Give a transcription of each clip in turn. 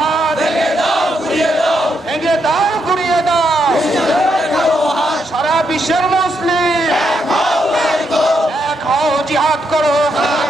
হাত। ভেঙে দাও সারা বিশ্বের মুসলিম। এক হও, জিহাদ করো।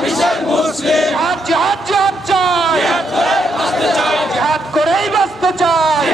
জিহাদ জিহাদ জিহাদ চাই। জিহাদ করেই বাঁচতে চাই।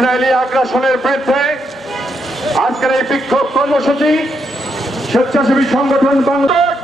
ইসরায়েলি আগ্রাসনের বিরুদ্ধে আজকের এই বিক্ষোভ কর্মসূচি স্বেচ্ছাসেবী সংগঠন বাংলাদেশ